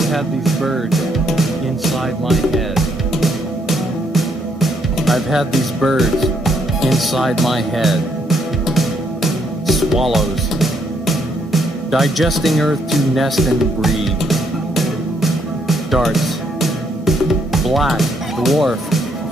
I've had these birds inside my head. I've had these birds inside my head. Swallows. Digesting earth to nest and breed. Darts. Black, dwarf,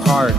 heart.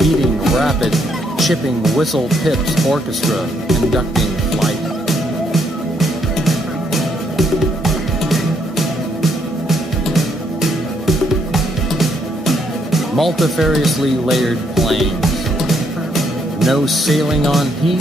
Beating rapid, chipping whistle pips orchestra, conducting multifariously layered planes. No sailing on heat,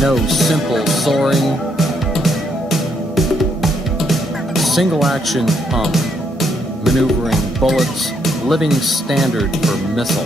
no simple soaring. Single action pump, maneuvering bullets, living standard for missile.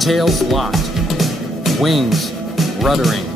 Tails locked, wings ruddering,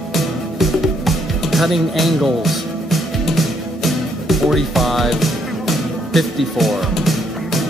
cutting angles 45, 54,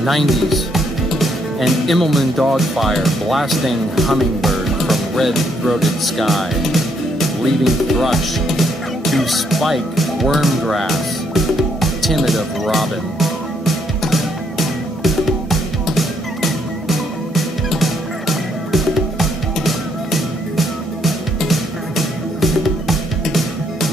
90s, and Immelmann dogfire blasting hummingbird from red-throated sky, leaving thrush to spike wormgrass, timid of robin.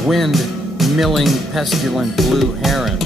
Wind milling pestilent blue heron,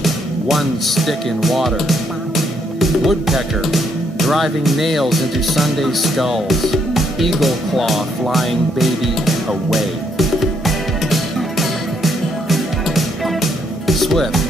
one stick in water. Woodpecker driving nails into Sunday skulls, eagle claw flying baby away. Swift,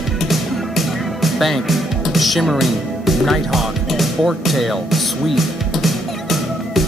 bank, shimmering, nighthawk, forktail, sweep,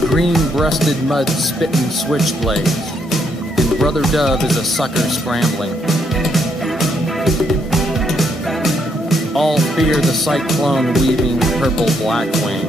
green-breasted mud spitting switchblades, and brother dove is a sucker scrambling. Fear the cyclone weaving purple black wing.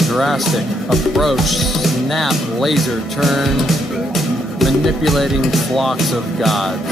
Drastic approach, snap, laser turn, manipulating flocks of gods.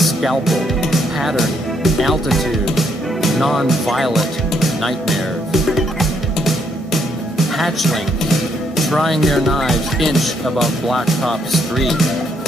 Scalpel, pattern, altitude, non-violet nightmares. Hatchling, trying their knives inch above blacktop street.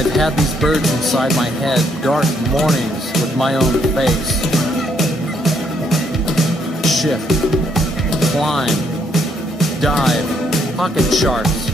I've had these birds inside my head, dark mornings with my own face. Shift, climb, dive, pocket sharks,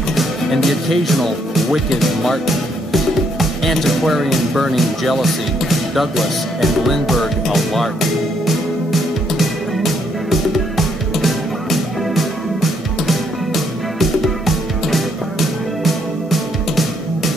and the occasional wicked martin. Antiquarian burning jealousy, Douglas and Lindbergh a lark.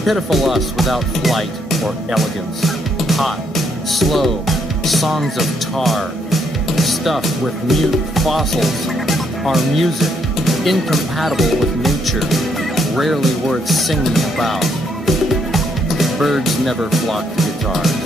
Pitiful us without flight or elegance. Hot, slow, songs of tar, stuffed with mute fossils. Our music, incompatible with nature, rarely worth singing about. Birds never flock to guitars.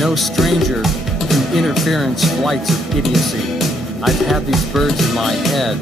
No stranger to interference flights of idiocy. I've had these birds in my head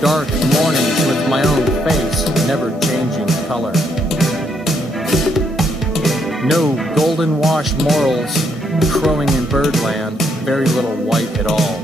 dark mornings with my own face never changing color. No golden wash morals crowing in birdland, very little white at all.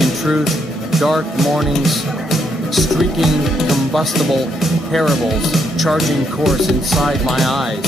In truth, dark mornings, streaking combustible parables charging course inside my eyes.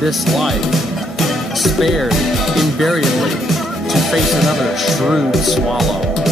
This life, spared invariably to face another shrewd swallow.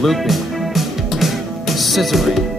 Looping, scissoring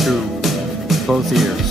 through both ears.